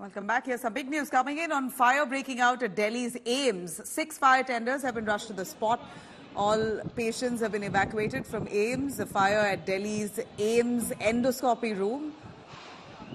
Welcome back. Here's some big news coming in on fire breaking out at Delhi's AIIMS. Six fire tenders have been rushed to the spot. All patients have been evacuated from AIIMS. The fire at Delhi's AIIMS endoscopy room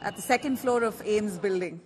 at the second floor of AIIMS building.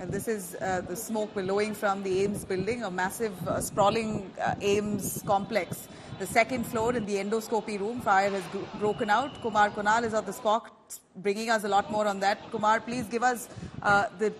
And this is uh, the smoke billowing from the AIIMS building, a massive, uh, sprawling uh, AIIMS complex. The second floor in the endoscopy room, fire has broken out. Kumar Kunal is on the spot, bringing us a lot more on that. Kumar, please give us uh, the,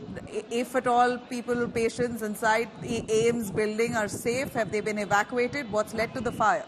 if at all people, patients inside the AIIMS building are safe. Have they been evacuated? What's led to the fire?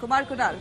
Kumar Kunal.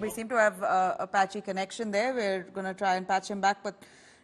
We seem to have uh, a patchy connection there. We're going to try and patch him back, but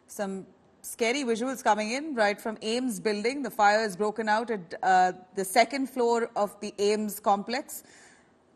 some scary visuals coming in right from AIIMS building. The fire is broken out at uh, the second floor of the AIIMS complex.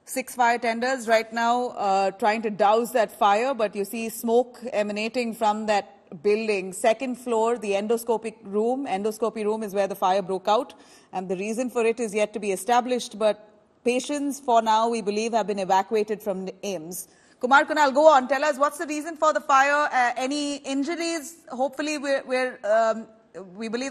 Six fire tenders right now uh, trying to douse that fire, but you see smoke emanating from that building. Second floor, the endoscopic room. Endoscopy room is where the fire broke out, and the reason for it is yet to be established, but Patients, for now, we believe, have been evacuated from AIIMS. Kumar Kunal, go on. Tell us what's the reason for the fire? Uh, any injuries? Hopefully, we're, we're, um, we believe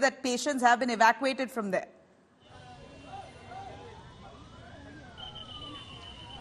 that patients have been evacuated from there.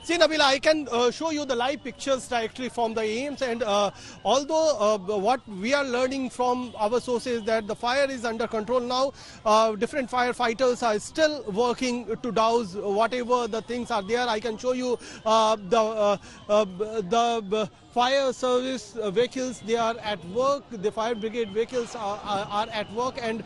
See, Nabila, I can uh, show you the live pictures directly from the AIIMS and uh, although uh, what we are learning from our sources that the fire is under control now, uh, different firefighters are still working to douse whatever the things are there. I can show you uh, the, uh, the fire service vehicles, they are at work, the fire brigade vehicles are, are, are at work and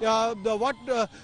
the, what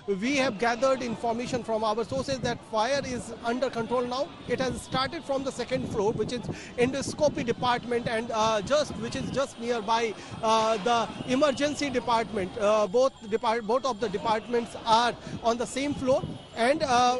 we have gathered information from our sources that fire is under control now. It has started from the second floor, which is endoscopy department and uh, just which is just nearby uh, the emergency department. Uh, both depart both of the departments are on the same floor. And uh,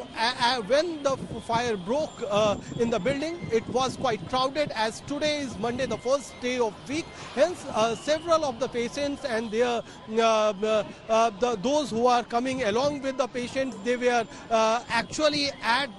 when the fire broke uh, in the building, it was quite crowded as today is Monday, the first day of week. Hence, uh, several of the patients and their the, those who are coming along with the patients, they were actually at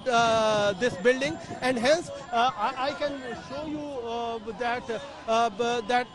this building and hence uh, I, I, can show you uh, that uh, that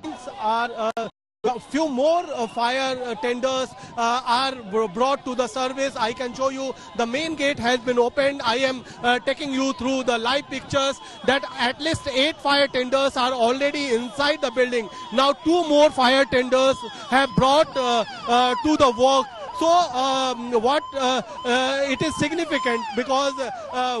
things are a few more uh, fire uh, tenders uh, are brought to the service. I can show you the main gate has been opened. I am taking you through the live pictures that at least eight fire tenders are already inside the building. Now two more fire tenders have brought to the work so um, what uh, uh, it is significant because uh,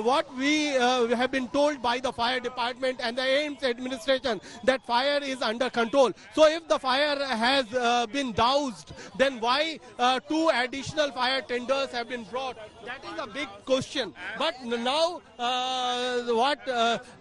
what we have been told by the fire department and the AIIMS administration that fire is under control. So if the fire has been doused, then why two additional fire tenders have been brought? That is a big question. But now what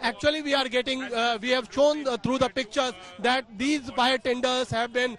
actually we are getting, we have shown through the pictures that these fire tenders have been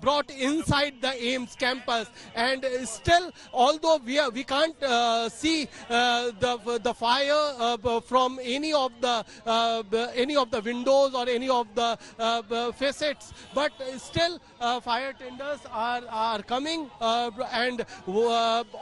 brought inside the AIIMS campus and and uh, still, although we are, we can't uh, see uh, the the fire uh, from any of the uh, any of the windows or any of the uh, facets, but still fire tenders are are coming and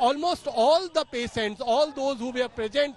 almost all the patients, all those who were present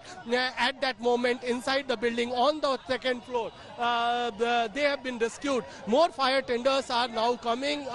at that moment inside the building on the second floor, the, they have been rescued. More fire tenders are now coming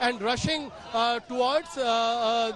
and rushing towards uh,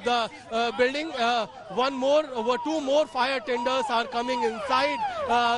the uh, building. Uh, one more, two more fire tenders are coming inside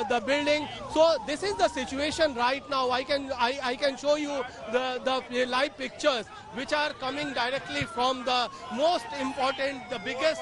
the building. So this is the situation right now. I can I, I can show you the, the live pictures which are coming directly from the most important, the biggest,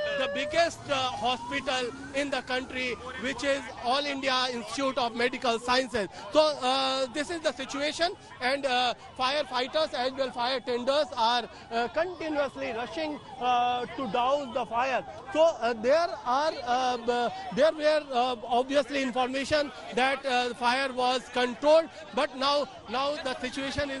the biggest uh, hospital in the country, which is All India Institute of Medical Sciences. So uh, this is the situation, and uh, firefighters as well fire tenders are continuously rushing uh, to douse the fire. So uh, there are uh, there were obviously information that fire was controlled, but now now the situation is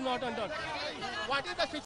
not under. What is the situation?